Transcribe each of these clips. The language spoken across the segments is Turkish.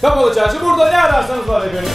kapalı çarşı burada ne ararsanız var efendim.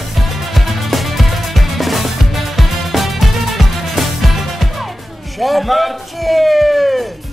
Şerbetçi!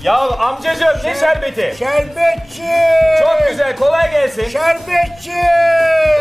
Ya amcacığım ne şerbeti? Şerbetçi! Çok güzel kolay gelsin. Şerbetçi!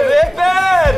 Rehber!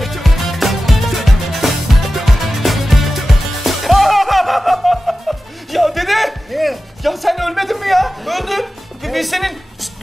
ya dede! Ne? Ya sen ölmedin mi ya? Öldün. Biz senin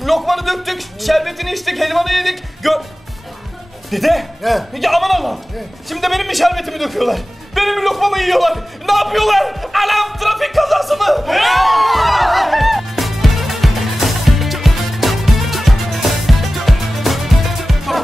lokmanı döktük, şerbetini içtik, helvanı yedik. Gö... Dede! Ne? Ya aman Allah! Şimdi benim mi şerbetimi döküyorlar? Benim mi lokmamı yiyorlar? Ne yapıyorlar? Alarm trafik kazası mı?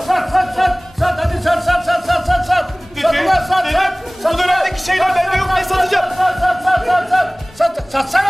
Sat sat sat! Sat hadi sat sat sat sat sat sat! Sat Dede, sat dede, sat! bu dönemdeki şeyler bende yok, ne satacağım? Sat sat sat sat sat! Sat! Lan sat!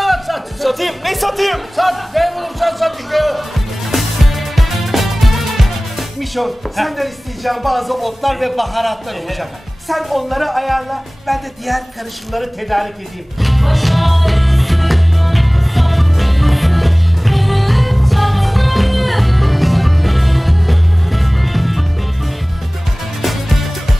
Mişon, senden isteyeceğim bazı otlar ve baharatlar olacak. Sen onları ayarla, ben de diğer karışımları tedarik edeyim. Yansam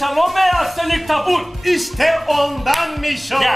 Ve hastalık tabur. İşte ondan Mişon. Ya,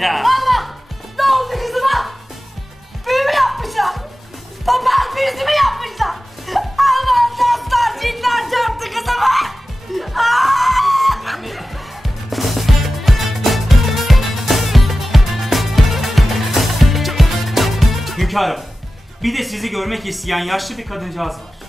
ya. Allah! Ne oldu kızıma? Büyü mü yapmışlar? Papaz büyüsü mü yapmışlar? Aman dostlar cinler çarptı kızıma! Aa! Hünkârım, bir de sizi görmek isteyen yaşlı bir kadıncağız var.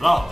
Bravo.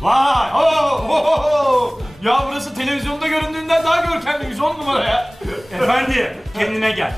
Vay. Oh, oh, oh. Ya burası televizyonda göründüğünden daha görkemli. 110 numara ya. Efendi, kendine gel.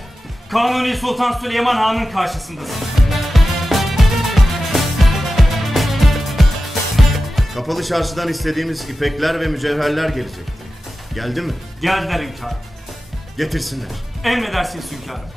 Kanuni Sultan Süleyman Han'ın karşısındasın. Kapalı çarşıdan istediğimiz ipekler ve mücevherler gelecekti. Geldi mi? Geldiler hünkârım. Getirsinler. Emredersiniz hünkârım.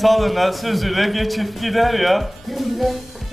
Salına sözüyle geçip gider ya.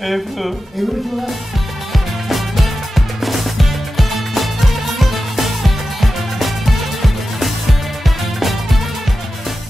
Ebru.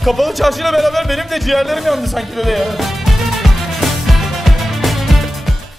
Kapalı çarşıyla beraber benim de ciğerlerim yandı sanki böyle ya.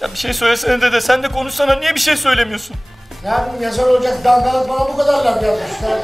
Ya bir şey söylesene dede sen de konuşsana niye bir şey söylemiyorsun? Ne yapayım yazar olacak dangalık bana bu kadar laf yazmışlar.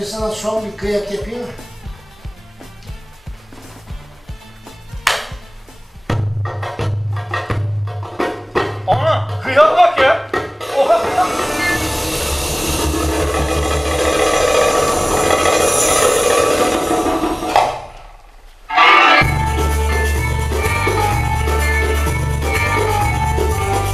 essa aqui creatina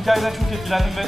hikayeden çok etkilendim ve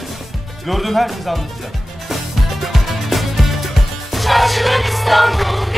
gördüğüm herkese anlatacağım. Çarşıdan İstanbul